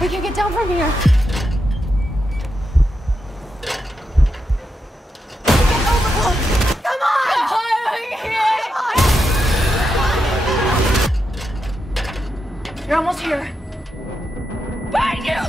We can't get down from here. Get over. Come on! You're almost here. Find you!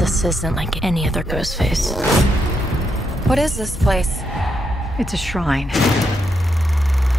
This isn't like any other Ghostface. What is this place? It's a shrine.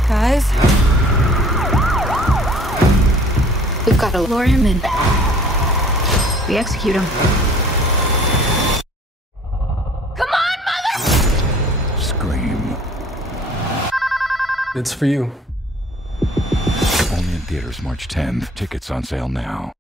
Guys? We've got to lure him in. We execute him. Come on, mother! Scream. It's for you. Only in theaters March 10th. Tickets on sale now.